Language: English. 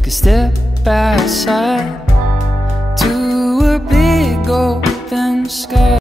take a step outside to a big open sky.